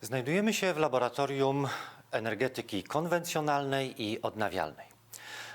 Znajdujemy się w laboratorium energetyki konwencjonalnej i odnawialnej.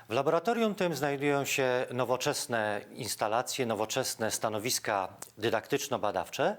W laboratorium tym znajdują się nowoczesne instalacje, nowoczesne stanowiska dydaktyczno-badawcze,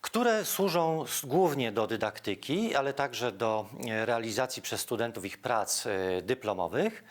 które służą głównie do dydaktyki, ale także do e, realizacji przez studentów ich prac e, dyplomowych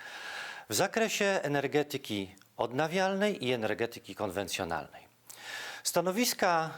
w zakresie energetyki odnawialnej i energetyki konwencjonalnej. Stanowiska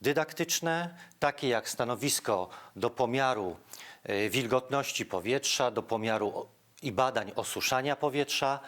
dydaktyczne, takie jak stanowisko do pomiaru e, wilgotności powietrza, do pomiaru i badań osuszania powietrza,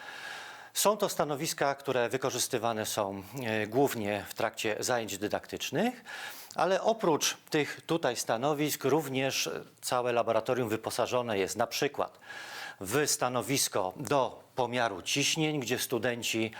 są to stanowiska, które wykorzystywane są e, głównie w trakcie zajęć dydaktycznych, ale oprócz tych tutaj stanowisk również e, całe laboratorium wyposażone jest na przykład w stanowisko do pomiaru ciśnień, gdzie studenci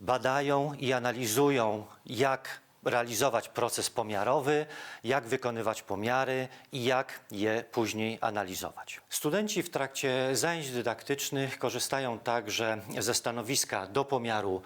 badają i analizują, jak realizować proces pomiarowy, jak wykonywać pomiary i jak je później analizować. Studenci w trakcie zajęć dydaktycznych korzystają także ze stanowiska do pomiaru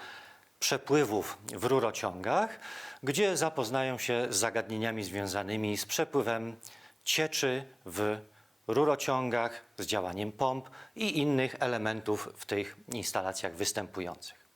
przepływów w rurociągach, gdzie zapoznają się z zagadnieniami związanymi z przepływem cieczy w rurociągach, z działaniem pomp i innych elementów w tych instalacjach występujących.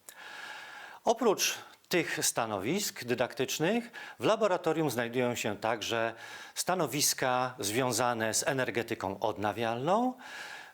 Oprócz tych stanowisk dydaktycznych w laboratorium znajdują się także stanowiska związane z energetyką odnawialną,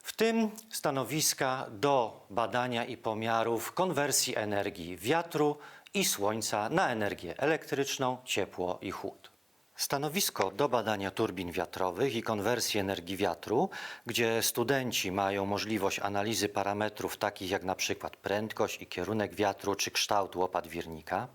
w tym stanowiska do badania i pomiarów konwersji energii wiatru i słońca na energię elektryczną, ciepło i chłód. Stanowisko do badania turbin wiatrowych i konwersji energii wiatru, gdzie studenci mają możliwość analizy parametrów takich jak przykład prędkość i kierunek wiatru czy kształt łopat wirnika.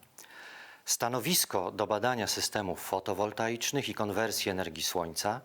Stanowisko do badania systemów fotowoltaicznych i konwersji energii słońca,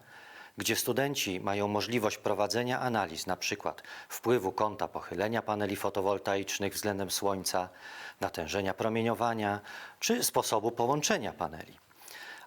gdzie studenci mają możliwość prowadzenia analiz na przykład wpływu kąta pochylenia paneli fotowoltaicznych względem słońca, natężenia promieniowania czy sposobu połączenia paneli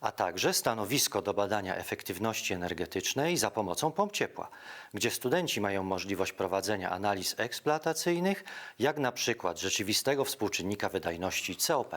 a także stanowisko do badania efektywności energetycznej za pomocą pomp ciepła, gdzie studenci mają możliwość prowadzenia analiz eksploatacyjnych, jak na przykład rzeczywistego współczynnika wydajności COP.